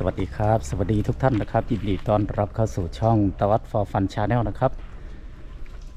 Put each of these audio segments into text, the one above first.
สวัสดีครับ สวัสดีทุกท่านนะครับ ยินดีต้อนรับเข้าสู่ช่องตวัด for fun channel นะครับ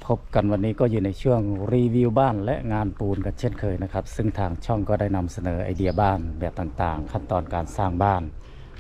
พบกันวันนี้ก็อยู่ในช่วงรีวิวบ้านและงานปูนกันเช่นเคยนะครับ ซึ่งทางช่องก็ได้นำเสนอไอเดียบ้านแบบต่างๆ ขั้นตอนการสร้างบ้าน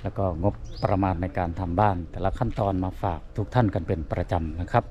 แล้วก็งบประมาณในการทำบ้าน แต่ละขั้นตอนมาฝากทุกท่านกันเป็นประจำนะครับ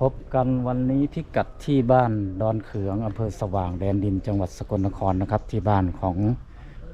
พบกันวันนี้พิกัดที่บ้านดอนเขืองอำเภอสว่างแดนดินจังหวัดสกลนครนะครับที่บ้านของ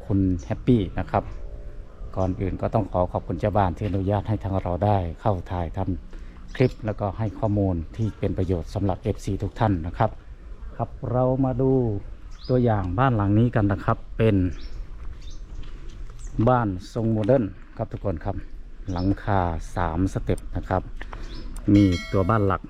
คุณแฮปปี้นะครับ ก่อนอื่นก็ต้องขอขอบคุณเจ้าบ้านที่อนุญาตให้ทางเราได้เข้าถ่ายทำคลิปแล้วก็ให้ข้อมูลที่เป็นประโยชน์สำหรับ FC ทุกท่านนะครับ ครับเรามาดูตัวอย่างบ้านหลังนี้กันนะครับเป็นบ้านทรงโมเดิร์นครับทุกคนครับหลังคา 3 สเต็ปนะครับ มีตัวบ้านหลัก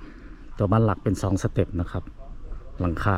ตัวบ้านหลักเป็น 2 สเต็ปนะครับ หลังคา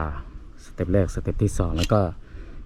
สเต็ปแรกสเต็ปที่ 2 แล้วก็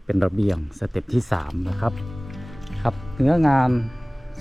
เป็นระเบียงสเต็ปที่ 3 นะครับ ครับเนื้องาน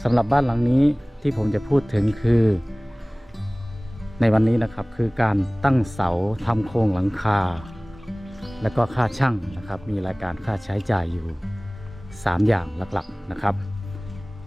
สำหรับบ้านหลังนี้ที่ผมจะพูดถึงคือ ในวันนี้นะครับคือการตั้งเสาทำโครงหลังคา แล้วก็ค่าช่างนะครับ มีรายการค่าใช้จ่ายอยู่ 3 อย่างหลักๆนะครับ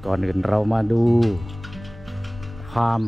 ก่อนอื่นเรามาดู ความ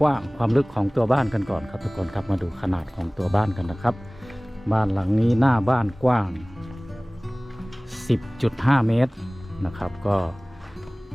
กว้างความลึกของตัวบ้านกันก่อนครับทุกคนครับมาดูขนาดของตัวบ้านกันนะครับ บ้านหลังนี้หน้าบ้านกว้าง 10.5 เมตร นะครับ ก็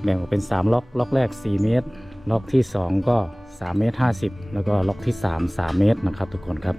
แบ่งออกเป็น 3 ล็อก ล็อกแรก 4 เมตร ล็อกที่ 2 ก็ 3 เมตร 50 แล้วก็ล็อกที่ 3 3 เมตรนะครับ ทุกคนครับ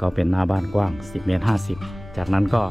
ก็เป็นหน้าบ้านกว้าง 10 เมตร 50 จากนั้นก็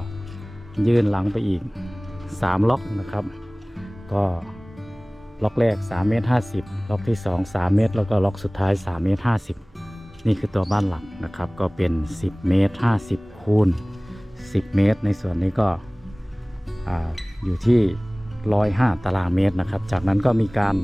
ยื่นหลังไปอีก 3 ล็อกนะครับ ก็ล็อกแรก 3 เมตร 50 ล็อกที่ 2 3 เมตร แล้วก็ล็อกสุดท้าย 3 เมตร 50 นี่คือตัวบ้านหลักนะครับ ก็เป็น 10 เมตร 50 คูณ 10 เมตร ในส่วนนี้ก็ออยู่ที่ 105 ตารางเมตรนะครับ จากนั้นก็มีการ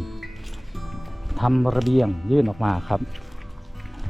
ทำระเบียงยื่นออกมาครับ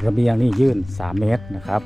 ระเบียงนี่ยื่น 3 เมตรนะครับ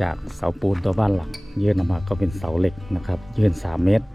จากเสาปูนตัวบ้านหลัก ยื่นออกมาก็เป็นเสาเหล็กนะครับ ยื่น 3 เมตร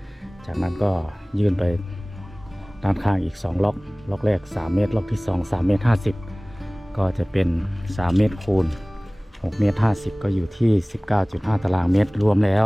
จากนั้นก็ยื่นไปด้านข้างอีก 2 ล็อก ล็อกแรก 3 เมตร ล็อกที่ 2 3 เมตร 50 ก็จะเป็น 3 เมตรคูณ6เมตร50 ก็อยู่ที่ 19.5 ตารางเมตรรวมแล้ว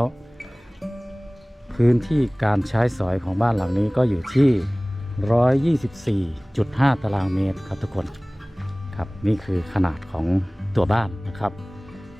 พื้นที่การใช้สอยของบ้านหลังนี้ก็อยู่ที่ 124.5 ตารางเมตรครับทุกคนครับนี่คือขนาดของตัวบ้านนะครับ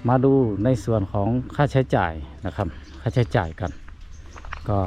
มาดูในส่วนของค่าใช้จ่ายนะครับ ค่าใช้จ่ายกัน ก็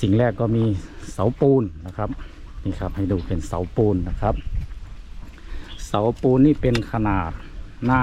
สิ่งแรกก็มีเสาปูนนะครับนี่ครับให้ดูเป็นเสาปูนนะครับ เสาปูนนี่เป็นขนาดหน้า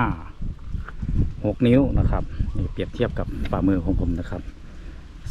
6 นิ้วนะครับนี่เปรียบเทียบกับฝ่ามือของผมนะครับ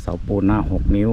เสาปูนหน้า6นิ้ว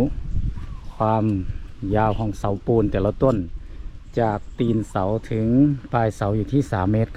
ความยาวของเสาปูนแต่ละต้น จากตีนเสาถึงปลายเสาอยู่ที่3เมตร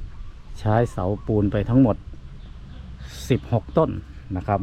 90 ใช้เสาปูนไปทั้งหมด 16 ต้นนะครับ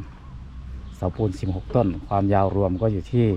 เสาปูน 16 ต้น ความยาวรวมก็อยู่ที่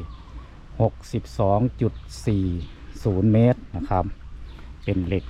62.40 เมตรนะครับ เป็นเหล็ก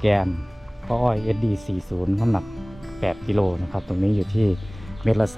แกนข้ออ้อย SD 40 น้ำหนัก 8 กิโลนะครับ ตรงนี้อยู่ที่ เม็ดละ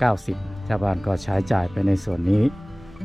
390 ชาวบ้านก็ใช้จ่ายไปในส่วนนี้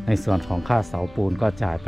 ในส่วนของค่าเสาปูนก็จ่ายไป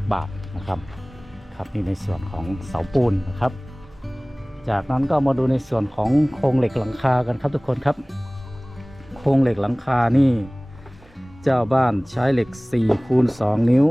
24,336 บาทนะครับ ครับนี่ในส่วนของเสาปูนนะครับ จากนั้นก็มาดูในส่วนของโครงเหล็กหลังคากันครับทุกคนครับ โครงเหล็กหลังคานี่ เจ้าบ้านใช้เหล็ก4คูณ2นิ้ว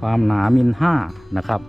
ความหนามิล5นะครับ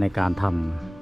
ในการทำ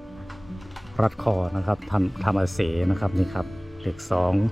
รัดคอนะครับทำทำอาเสนะครับนี่ครับเหล็ก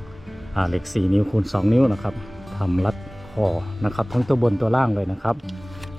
2อ่าเหล็ก 4 นิ้วคูณ 2 นิ้วนะครับทำรัดคอนะครับ ทั้งตัวบนตัวล่างเลยนะครับ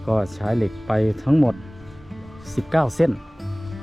ก็ใช้เหล็กไปทั้งหมด 19 เส้น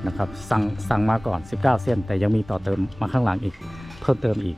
นะครับสั่งสั่งมาก่อน 19 เส้น แต่ยังมีต่อเติมมาข้างหลังอีก เพิ่มเติมอีก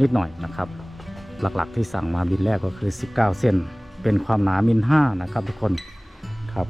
นิดหน่อยนะครับ หลักๆที่สั่งมาบินแรกก็คือ 19 เส้น เป็นความหนามิล5นะครับทุกคนครับ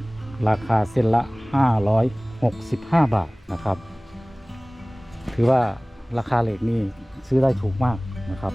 ราคาเส้นละ 565 บาทนะครับ ถือว่าราคาเหล็กนี่ซื้อได้ถูกมากนะครับ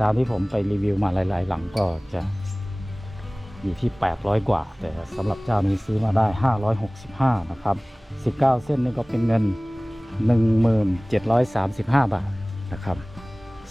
ตามที่ผมไปรีวิวมาหลาย ๆ หลังก็จะอยู่ที่ 800 กว่า แต่สำหรับเจ้านี้ซื้อมาได้ 565 นะครับ 19 เส้นนี่ก็เป็นเงิน 1735 บาทนะครับ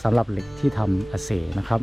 สำหรับเหล็กที่ทำอเสนะครับ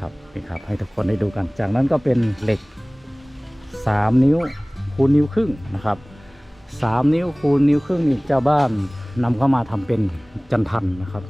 ครับนี่ครับให้ทุกคนได้ดูกัน จากนั้นก็เป็นเหล็ก 3 นิ้วคูณนิ้วครึ่งนะครับ สามนิ้วคูณนิ้วครึ่งนี่เจ้าบ้านนำเข้ามาทำเป็นจันทันนะครับ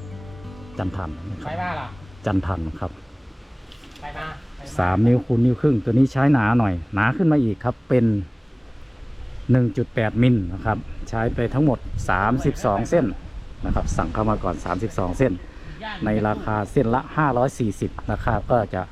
จันทันนะคไปรับบ้าล่ะจันทันครับ3นิ้วคูณนิ้วครึ่งตัวนี้ใช้หนาหน่อย หนาขึ้นมาอีกครับเป็น 1.8 มิลนะครับ ใช้ไปทั้งหมด 32 เส้นนะครับ สั่งเข้ามาก่อน 32 เส้น ในราคาเส้นละ 540ราคาก็จะ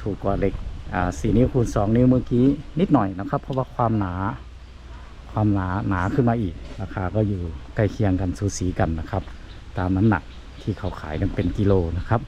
ถูกกว่าเหล็กอ่า4นิ้วคูณ 2 นิ้วเมื่อกี้นิดหน่อยนะครับ เพราะว่าความหนา ความหนาหนาขึ้นมาอีก ราคาก็อยู่ใกล้เคียงกันสูสีกันนะครับ ตามน้ำหนักที่เขาขายกันเป็นกิโลนะครับ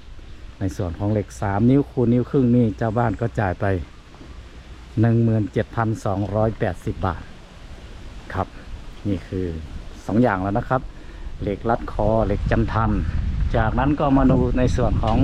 ในส่วนของเหล็ก 3 นิ้วคูณนิ้วครึ่งนี่เจ้าบ้านก็จ่ายไป 17,280 บาทครับ นี่คือ 2 อย่างแล้วนะครับ เหล็กรัดคอเหล็กจันทัน จากนั้นก็มาดูในส่วนของ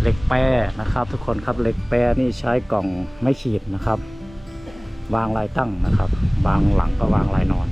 เหล็กแปรนะครับ ทุกคนครับเหล็กแปรนี่ใช้กล่องไม่ขีดนะครับ วางลายตั้งนะครับ วางหลังก็วางลายนอน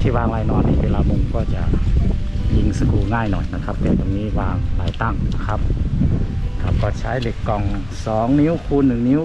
ที่วางลายนอนนี่เวลามุงก็จะยิงสกรูง่ายหน่อยนะครับแต่ตรงนี้วางลายตั้งนะครับครับก็ใช้เหล็กกล่อง 2 นิ้วคูณ1นิ้ว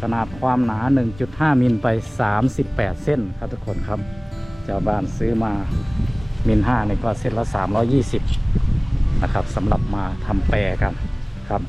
ขนาดความหนา 1.5 มิลไป 38 เส้นครับทุกคนครับเจ้าบ้านซื้อมามิล5นี่ก็เส้นละ 320 นะครับสำหรับมาทำแปรกันครับ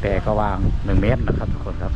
แปรก็วาง 1 เมตรนะครับทุกคนครับ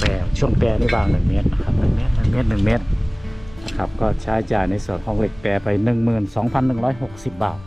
แปรช่วงแปรนี่วาง1เมตรนะครับ1เมตร1เมตร1เมตรนะครับก็ใช้จ่ายในส่วนของเหล็กแปรไป 12,160 บาท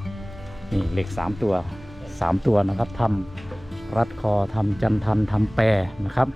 นี่เหล็ก 3 ตัว 3 ตัวนะครับทำรัดคอทำจันทันทำแปรนะครับ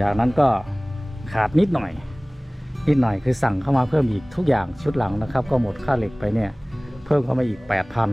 จากนั้นก็ขาดนิดหน่อย นิดหน่อยคือสั่งเข้ามาเพิ่มอีกทุกอย่างชุดหลังนะครับ ก็หมดค่าเหล็กไปเนี่ยเพิ่มเข้ามาอีก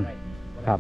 8,000ครับ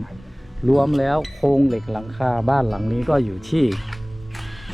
รวมแล้วโครงเหล็กหลังคาบ้านหลังนี้ก็อยู่ที่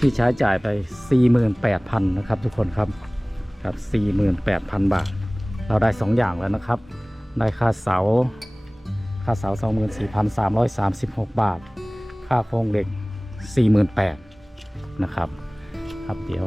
ที่ใช้จ่ายไป 48,000นะครับทุกคนครับครับ 48,000 บาท เราได้ 2 อย่างแล้วนะครับ ได้ค่าเสา ค่าเสา 24,336 บาท ค่าโครงเหล็ก 48,000นะครับ ครับเดี๋ยว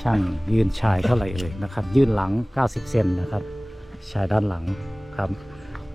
ช่างยืนชายเท่าไหร่เอ่ยนะครับ ยืนหลัง 90 เซนนะครับชายด้านหลังครับ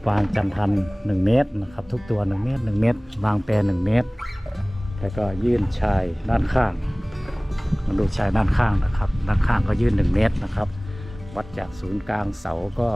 วางจันทัน 1 เมตรนะครับ ทุกตัว 1 เมตร 1 เมตร วางแปร1เมตร แล้วก็ยื่นชายด้านข้างมาดูชายด้านข้างนะครับ ด้านข้างก็ยื่น 1 เมตรนะครับ วัดจากศูนย์กลางเสาก็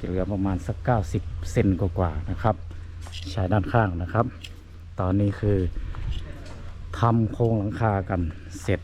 จะเหลือประมาณสัก 90 เซนกว่าๆนะครับ ชายด้านข้างนะครับ ตอนนี้คือทำโครงหลังคากันเสร็จ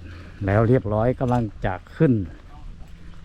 แล้วเรียบร้อยกำลังจะขึ้น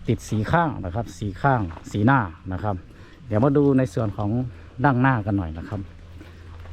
ติดสีข้างนะครับ สีข้างสีหน้านะครับ เดี๋ยวมาดูในส่วนของดั้งหน้ากันหน่อยนะครับ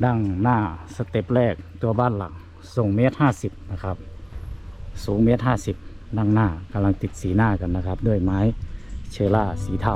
ดั้งหน้าสเต็ปแรกตัวบ้านหลังส่งเมตรห้าสิบนะครับ สูงเมตรห้าสิบดั้งหน้ากำลังติดสีหน้ากันนะครับ ด้วยไม้เชล่าสีเทา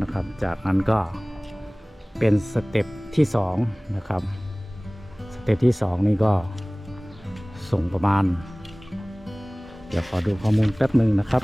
นะครับ จากนั้นก็เป็นสเต็ปที่สองนะครับ สเต็ปที่สองนี่ก็ส่งประมาณ เดี๋ยวขอดูข้อมูลแป๊บหนึ่งนะครับ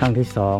ตั้งที่สอง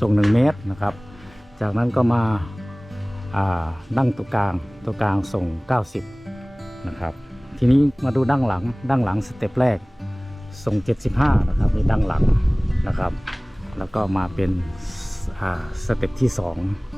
ส่ง1เมตรนะครับ จากนั้นก็มา ดั้งตัวกลางตัวกลางส่ง 90 นะครับ ทีนี้มาดูดั้งหลังดั้งหลังสเต็ปแรกส่ง 75 นะครับนี่ดั้งหลังนะครับ แล้วก็มาเป็นสเต็ปที่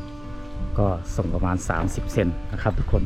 2 ก็ส่งประมาณ 30 เซนนะครับทุกคน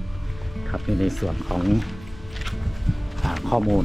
ครับนี่ในส่วนของอข้อมูล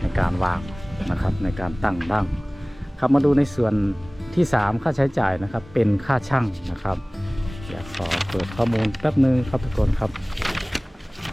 ในการวางนะครับในการตั้งดั้งครับมาดูในส่วนที่ 3 ค่าใช้จ่ายนะครับเป็นค่าช่างนะครับ อยากขอเปิดข้อมูลแป๊บนึงครับทุกคนครับ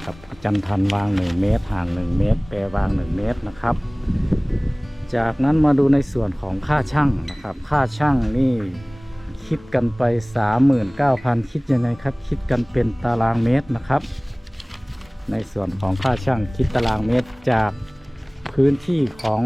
ครับจันทันวาง 1 เมตรห่าง 1 เมตร แปรวาง 1 เมตรนะครับ จากนั้นมาดูในส่วนของค่าช่างนะครับ ค่าช่างนี่คิดกันไป 39,000 คิดยังไงครับ คิดกันเป็นตารางเมตรนะครับ ในส่วนของค่าช่างคิดตารางเมตรจากพื้นที่ของ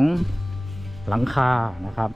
หลังคานะครับ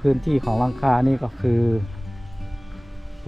พื้นที่ของหลังคานี่ก็คือ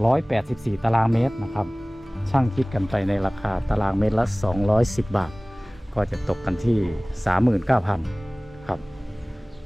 184 ตารางเมตรนะครับ ช่างคิดกันไปในราคาตารางเมตรละ 210 บาท ก็จะตกกันที่ 39,000ครับ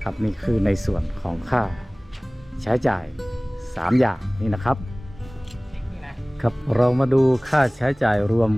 ครับนี่คือในส่วนของค่าใช้จ่าย 3 อย่างนี่นะครับ ครับเรามาดูค่าใช้จ่ายรวม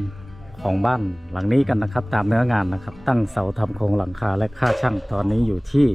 ของบ้านหลังนี้กันนะครับ ตามเนื้องานนะครับ ตั้งเสาทำโครงหลังคาและค่าช่างตอนนี้อยู่ที่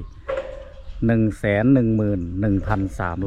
1 1 1 3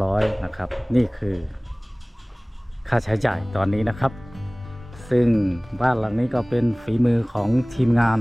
0 0 นะครับ นี่คือ ค่าใช้จ่ายตอนนี้นะครับ ซึ่งบ้านหลังนี้ก็เป็นฝีมือของทีมงาน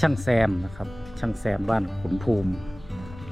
ช่างแซมนะครับ ช่างแซมบ้านขุนภูมิ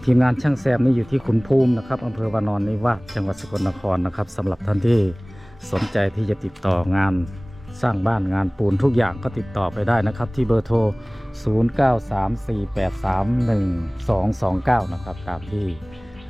ทีมงานช่างแซมนี่อยู่ที่ขุนภูมินะครับอำเภอวานอนนิวาสจังหวัดสกลนครนะครับสำหรับท่านที่สนใจที่จะติดต่องานสร้างบ้านงานปูนทุกอย่างก็ติดต่อไปได้นะครับ ที่เบอร์โทร 0934831229 นะครับ ตามที่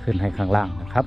ขึ้นให้ข้างล่างนะครับ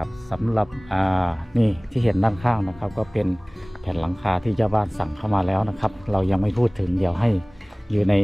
ครับสำหรับอ่านี่ที่เห็นด้านข้างนะครับ ก็เป็นแผ่นหลังคาที่เจ้าบ้านสั่งเข้ามาแล้วนะครับ เรายังไม่พูดถึงเดี๋ยวให้อยู่ใน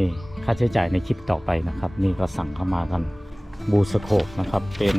ค่าใช้จ่ายในคลิปต่อไปนะครับ นี่ก็สั่งเข้ามากันบูสโคปนะครับเป็น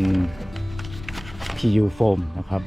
PU foam นะครับ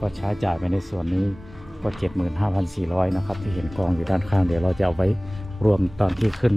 ก็ใช้จ่ายไปในส่วนนี้ก็ 75,400 นะครับ ที่เห็นกองอยู่ด้านข้างเดี๋ยวเราจะเอาไว้รวมตอนที่ขึ้น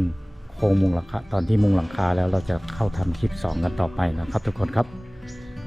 โครงมุงหลังคาตอนที่มุงหลังคาแล้วเราจะเข้าทำคลิป 2 กันต่อไปนะครับ ทุกคนครับ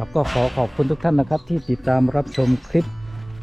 ครับก็ขอขอบคุณทุกท่านนะครับ ที่ติดตามรับชมคลิป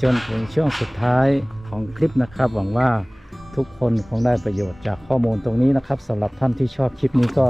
จนถึงช่วงสุดท้ายของคลิปนะครับ หวังว่าทุกคนคงได้ประโยชน์จากข้อมูลตรงนี้นะครับสำหรับท่านที่ชอบคลิปนี้ก็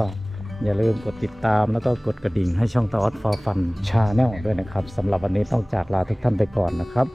อย่าลืมกดติดตามแล้วก็กดกระดิ่งให้ช่องตออดฟอร์ฟันชาแนลด้วยนะครับสำหรับวันนี้ต้องจากลาทุกท่านไปก่อนนะครับ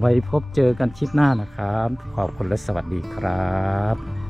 ไว้พบเจอกันคลิปหน้านะครับ ขอบคุณและสวัสดีครับ